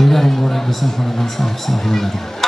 to'ylarim bor bo'lsa xonadan sog'ib sog'ib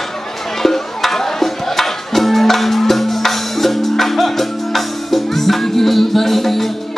Thank you.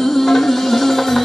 Ooh.